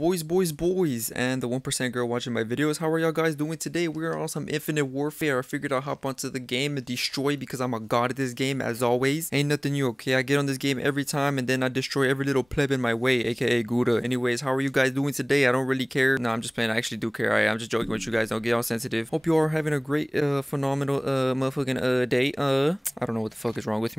boys, boys, boys, and the 1% girl watching my videos. How are y'all guys doing today? We are on some Infinite Warfare. I figured I'll hop onto the game and destroy because I'm a god at this game, as always. Ain't nothing new, okay? I get on this game every time and then I destroy every little pleb in my way, aka Gouda. Anyways, how are you guys doing today? I don't really care. No, I'm just playing. I actually do care. I, I'm just joking with you guys. Don't get all sensitive. Hope you are having a great, uh, phenomenal, uh, motherfucking, uh, day. Uh, I don't know what the fuck is wrong with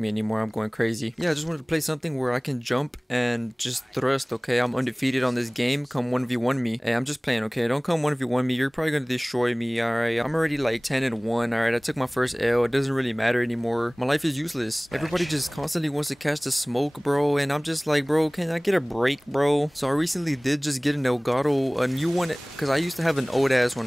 me anymore. I'm going crazy. Yeah, I just wanted to play something where I can jump and just thrust, okay? I'm undefeated on this game. Come 1v1 me. Hey, I'm just playing, okay? Don't come 1v1 me. You're probably gonna destroy me, alright? I'm already like 10 and 1, alright? I took my first L. It doesn't really matter anymore. My life is useless. Everybody just constantly wants to catch the smoke, bro. And I'm just like, bro, can I get a break, bro? So I recently did just get an Elgato, a new one, because I used to have an old ass one,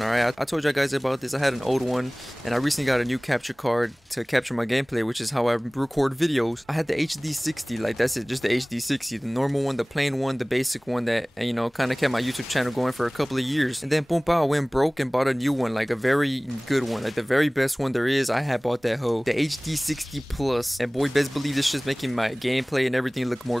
alright? I, I told you guys about this. I had an old one, and I recently got a new capture card to capture my gameplay, which is how I record videos. I had the HD60, like that's it, just the HD60, the normal one, the plain one, the basic one that, you know, kind of kept my YouTube channel going for a couple of years. And then boom, pow, I went broke and bought a new one, like a very good one, like the very best one there is. I had bought that hoe, the HD60 Plus, and boy, best believe this shit's making my gameplay and everything look more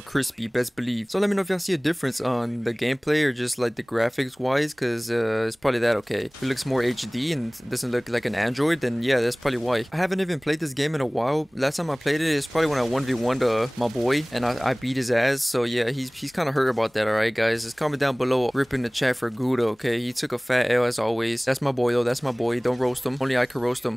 crispy, best believe. So let me know if y'all see a difference on the gameplay or just like the graphics wise, because uh, it's probably that okay. If it looks more HD and doesn't look like an Android, then yeah, that's probably why. I haven't even played this game in a while. Last time I played it, it is probably when I 1v1'd uh, my boy, and I, I beat his ass. So yeah, he's he's kind of hurt about that, alright guys. Just comment down below, ripping the chat for Gouda, okay? He took a fat L as always. That's my boy though, that's my boy. Don't roast him. Only I can roast him.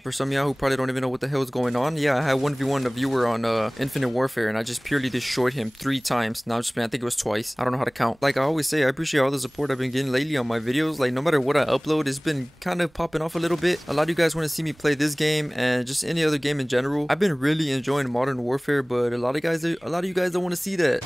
For some of y'all who probably don't even know what the hell is going on, yeah, I had 1v1 a viewer on uh, Infinite Warfare, and I just purely destroyed him three times. Now just playing, I think it was twice. I don't know how to count. Like I always say, I appreciate all the support I've been getting lately on my videos. Like no matter what I upload, it's been kind of popping off a little bit. A lot of you guys want to see me play this game and just any other game in general. I've been really enjoying Modern Warfare, but a lot of guys, a lot of you guys don't want to see that.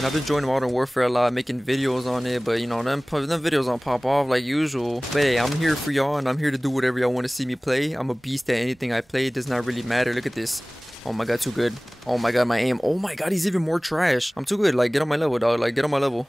And I've been enjoying Modern Warfare a lot, making videos on it, but you know, them, them videos don't pop off like usual. But hey, I'm here for y'all, and I'm here to do whatever y'all want to see me play. I'm a beast at anything I play. It does not really matter. Look at this. Oh my god, too good. Oh my god, my aim. Oh my god, he's even more trash. I'm too good. Like, get on my level, dog. Like, get on my level.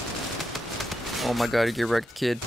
Oh my god, get wrecked, kid.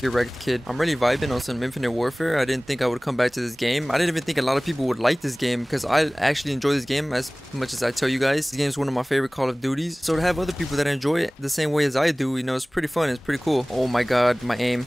Get wrecked, kid. I'm really vibing on some Infinite Warfare. I didn't think I would come back to this game. I didn't even think a lot of people would like this game because I actually enjoy this game as much as I tell you guys. This game is one of my favorite Call of Duties. So to have other people that enjoy it the same way as I do, you know, it's pretty fun. It's pretty cool. Oh my god, my aim.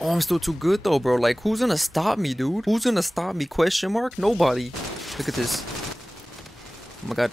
Oh, I'm still too good though, bro. Like, who's gonna stop me, dude? Who's gonna stop me? Question mark? Nobody. Look at this. Oh my god.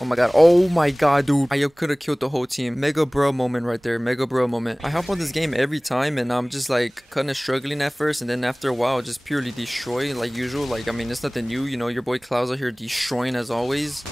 Oh my god. Oh my god, dude. I could have killed the whole team. Mega bro moment right there. Mega bro moment. I hop on this game every time and I'm just like kind of struggling at first and then after a while just purely destroy like usual. Like, I mean, it's nothing new. You know, your boy Cloudz out here destroying as always.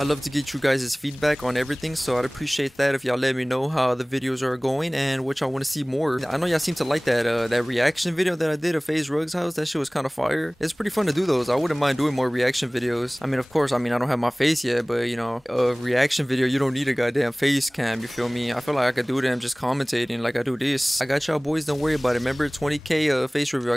I love to get you guys' feedback on everything, so I'd appreciate that if y'all let me know how the videos are going and what y'all want to see more. I know y'all seem to like that uh, that reaction video that I did of FaZe Rug's house. That shit was kind of fire. It's pretty fun to do those. I wouldn't mind doing more reaction videos. I mean, of course, I mean, I don't have my face yet, but you know, a reaction video, you don't need a goddamn face cam, you feel me? I feel like I could do them just commentating like I do this. I got y'all boys, don't worry about it. Remember, 20k uh, face review, I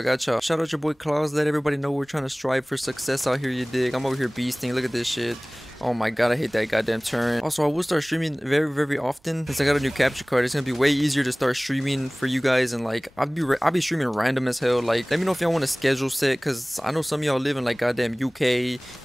got y'all. Shout out your boy Cloudz, let everybody know we're trying to strive for success out here, you dig? I'm over here beasting, look at this shit. Oh my god, I hate that goddamn turn. Also, I will start streaming very, very often. Since I got a new capture card, it's gonna be way easier to start streaming for you guys. And like, I'll be I'll be streaming random as hell. Like, let me know if y'all want a schedule set, cause I know some of y'all live in like goddamn UK,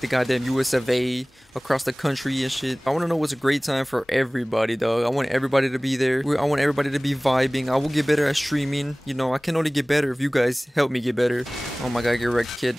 the goddamn US of A, across the country and shit. I want to know what's a great time for everybody, though. I want everybody to be there. I want everybody to be vibing. I will get better at streaming. You know, I can only get better if you guys help me get better. Oh my god, get wrecked, kid.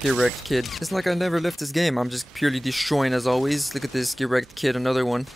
Get wrecked, kid. It's like I never left this game. I'm just purely destroying as always. Look at this. Get wrecked, kid. Another one.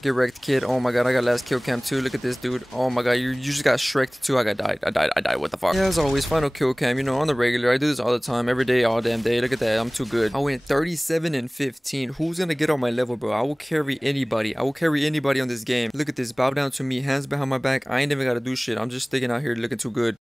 Get wrecked, kid. Oh my god, I got last kill cam too. Look at this, dude. Oh my god, you, you just got shreked too. I got died. I died. I died. What the fuck? Yeah, as always, final kill cam. You know, on the regular. I do this all the time. Every day, all damn day. Look at that. I'm too good. I went 37 and 15. Who's gonna get on my level, bro? I will carry anybody. I will carry anybody on this game. Look at this. Bow down to me. Hands behind my back. I ain't even gotta do shit. I'm just sticking out here looking too good.